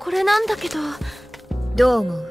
これなんだけど。どう思う？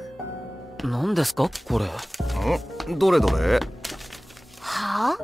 何ですか？これ。ん？どれどれ？はあ？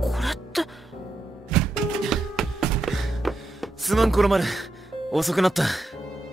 これって。すまんコロマル遅くなった。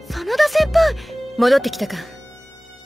真田先輩。戻ってきたか？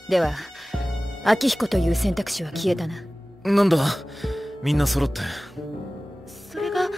では秋彦という選択肢は消えたな。なんだ？みんな揃って。それが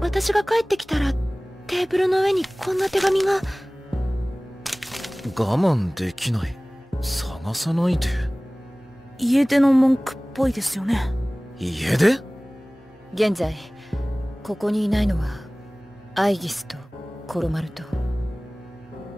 私が帰ってきたらテーブルの上にこんな手紙が我慢できない。探さないで。家出の文句っぽいですよね。家出？現在ここにいないのはアイギスとコロマルと。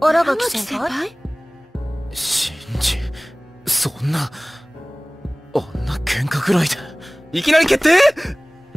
荒垣先輩？シンジそんなあんな喧嘩くらいで。いきなり決定？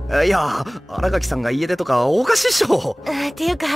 いや荒垣さんが家出とかおかしいっしょ。っていうか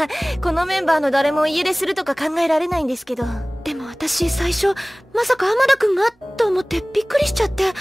このメンバーの誰も家出するとか考えられないんですけど。でも私最初まさか浜田くんがと思ってびっくりしちゃって。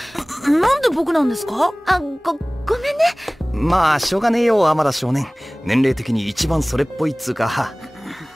なんで僕なんですか？あごごめんね。まあしょうがねえよ天田少年。年齢的に一番それっぽいっつうか。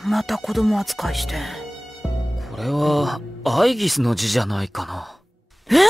また子供扱いして。これはアイギスの字じゃないかな。え？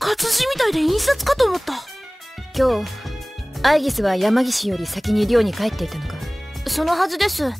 活字みたいで印刷かと思った。今日アイギスは山岸より先に寮に帰っていたのか？そのはずです。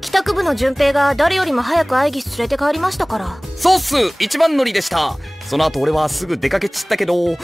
帰宅部の順平が誰よりも早くアイギス連れて帰りましたから。そうっす。一番乗りでした。その後俺はすぐ出かけちったけど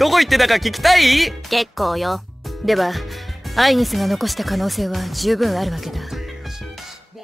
どこ行ってたか聞きたい？結構よ。ではアイギスが残した可能性は十分あるわけだ。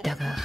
だが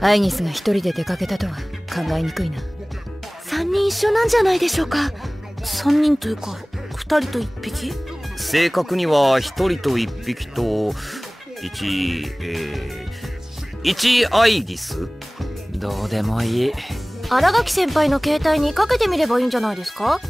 アイギスが一人で出かけたとは考えにくいな。3人一緒なんじゃないでしょうか。3人というか2人と1匹？正確には1人と1匹と1えー、1アイギスどうでもいい。荒垣先輩の携帯にかけてみればいいんじゃないですか？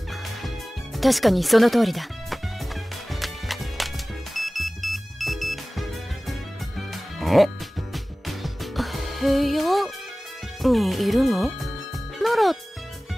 確かにその通りだ。ん部屋にいるの？なら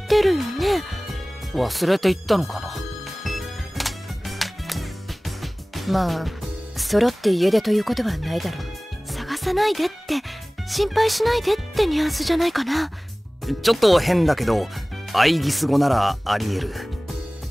出るよね。忘れていったのかなまあ揃って家出ということはないだろう。探さないでって心配しないでってニュアンスじゃないかな。ちょっと変だけどアイギス語ならありえる。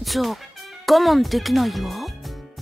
じゃあ我慢できないわ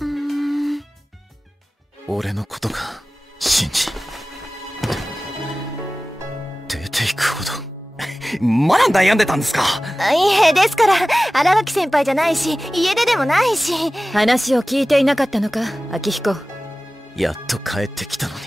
うーん。俺のことがシンまだ悩んでたんですか？いえですから。荒垣先輩じゃないし家出でもないし。話を聞いていなかったのか？秋彦。やっと帰ってきたのに。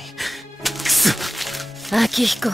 くそ秋彦。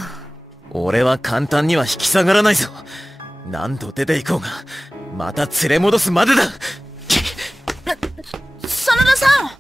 俺は簡単には引き下がらないぞ。何度出ていこうが。また連れ戻すまでだ。真田さん！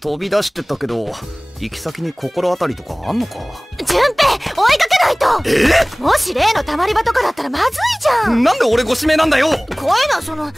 飛び出してたけど行き先に心当たりとかあんのか？ないと。え？もし例のたまり場とかだったらまずいじゃん。なんで俺ご指名なんだよ。こういうのはその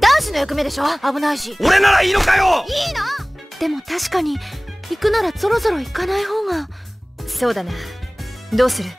男子の役目でしょ？危ないし。俺ならいいのかよ。いいなでも確かに行くならそろそろ行かない方が。そうだな。どうする？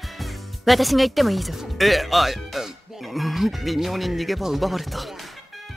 私が行ってもいいぞ。えあうん微妙に逃げ場奪われた。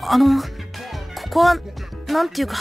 あのここはなんていうか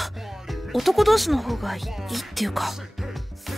男同士の方がいいっていうか。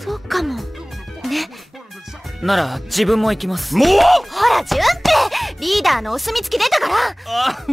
そうかも。ねなら自分も行きます。もう！ほら順平リーダーのお墨付き出たから。あ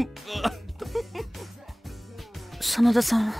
真田さん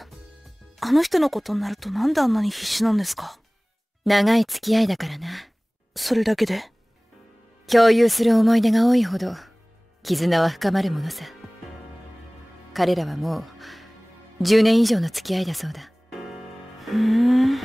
あの人のことになるとなんであんなに必死なんですか？長い付き合いだからな。それだけで？共有する思い出が多いほど絆は深まるものさ。彼らはもう10年以上の付き合いだそうだ。ふーん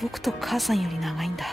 僕と母さんより長いんだ。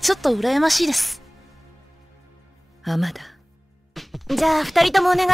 ちょっと羨ましいです。天田じゃあ二人ともお願い。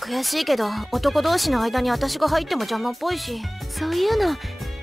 悔しいけど男同士の間に私が入っても邪魔っぽいし。そういうの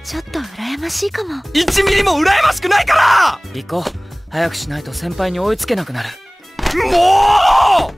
ちょっと羨ましいかも。1ミリも羨ましくないか行こう。早くしないと先輩に追いつけなくなる。らもう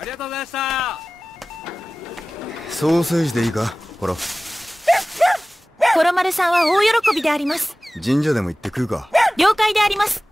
ありがとうございました。ソーセージでいいか？ほら。コロマルさんは大喜びであります。神社でも行って食うか。了解であります